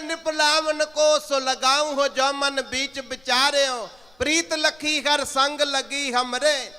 ਨਿਪਲਾਵਨ ਕੋ ਸੋ ਲਗਾਉ ਹੋ ਜੋ ਮਨ ਵਿੱਚ ਵਿਚਾਰਿਓ। ਪ੍ਰੀਤ ਲਖੀ ਹਰ ਸੰਗ ਲੱਗੀ ਹਮਰੇ।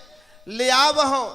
ਲਿਆਵਹੁ,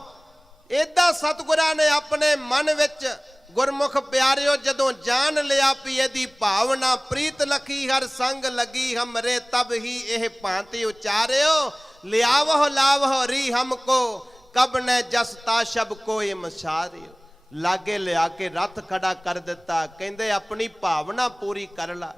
ਏਦਾਂ ਸਤਿਗੁਰਾਂ ਨੇ ਆਪਣੇ ਮਨ ਵਿੱਚ ਗੁਰਮੁਖ ਪਿਆਰਿਓ, ਜਦੋਂ ਜਾਣ ਲਿਆ ਪੀਏ ਦੀ ਭਾਵਨਾ, ਪ੍ਰੀਤ ਲਖੀ ਹਰ ਸੰਗ ਲੱਗੀ ਹਮਰੇ, ਤਬ ਹੀ ਇਹ ਭਾਂਤੀ ਉਚਾਰਿਓ। ਲਿਆਵਹੁ, ਲਾਵਹੁ ਰੀ ਹਮ ਕੋ, ਕਬ ਨੇ ਜਸਤਾ, ਸ਼ਬ ਕੋਇ ਮਸਾਰਿਓ। ਲਾਗੇ ਲਿਆ ਕੇ ਰੱਥ ਖੜਾ ਕਰ ਦਿੱਤਾ ਕਹਿੰਦੇ ਆਪਣੀ ਭਾਵਨਾ ਪੂਰੀ ਕਰ ਲਾ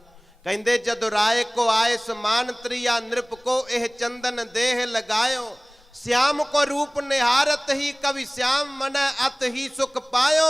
ਕਹਿੰਦੇ ਜਦ ਰਾਏ ਕੋ ਆਏ ਸਮਾਨ ਤ੍ਰਿਆ ਨਿਰਪ ਕੋ ਇਹ ਚੰਦਨ ਦੇਹ ਲਗਾਇਓ श्याम को रूप निहारत ही कवि श्याम मन अत ही सुख पायो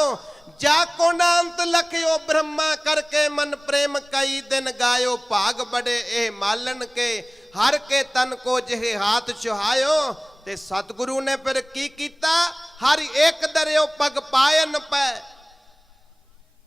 जाको नांत लखियो ब्रह्मा करके मन प्रेम कई दिन गायो भाग बड़े ए मालन के ਹਰ ਕੇ ਤਨ ਕੋ ਜਿਹੇ ਹਾਥ ਚੁਹਾਇਓ, ਤੇ ਸਤਿਗੁਰੂ ਨੇ ਫਿਰ ਕੀ ਕੀਤਾ? ਹਰ ਇੱਕ ਦਰਿਓ ਪਗ ਪਾਇਨ ਪੈ।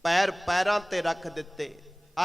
ਪੈਰ ਪੈਰਾਂ ਤੇ ਰੱਖ ਦਿੱਤੇ।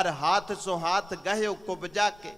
ਅਰ ਹੱਥ ਸੋ ਹੱਥ ਗਹਿਓ ਕੁਬਜਾ ਕੇ।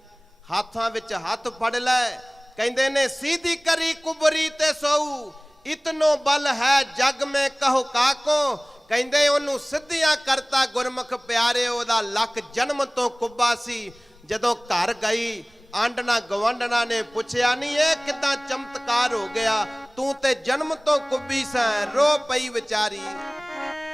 ਹੱਥਾਂ ਵਿੱਚ ਹੱਥ ਫੜ ਲੈ। ਕਹਿੰਦੇ ਨੇ ਸੀਧੀ ਕਰੀ ਕੁਬਰੀ ਤੇ ਸੋ ਇਤਨੋ ਬਲ ਹੈ ਜਗ ਮੇ ਕਹੋ ਕਾਕੋ। ਕਹਿੰਦੇ ਉਹਨੂੰ ਸਿੱਧੀਆਂ ਕਰਤਾ ਗੁਰਮੁਖ ਪਿਆਰੇ, ਉਹਦਾ ਲੱਖ ਜਨਮ ਤੋਂ ਕੁੱਬਾ ਸੀ। ਜਦੋਂ ਘਰ ਗਈ ਆਂਡਣਾ ਗਵੰਡਣਾ ਨੇ ਪੁੱਛਿਆ ਨਹੀਂ ਇਹ ਕਿਦਾਂ ਚਮਤਕਾਰ ਹੋ ਗਿਆ? ਤੂੰ ਤੇ ਜਨਮ ਤੋਂ ਕੁੱਬੀ ਸੈਂ, ਰੋ ਪਈ ਵਿਚਾਰੀ।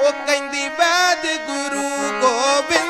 ਉਹ ਕਹਿੰਦੀ, ਵੈਦ ਗੁਰੂ ਗੋਬਿੰਦ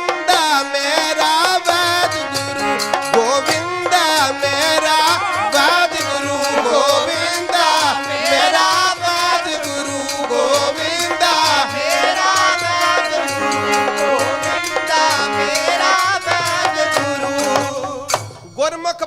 forma que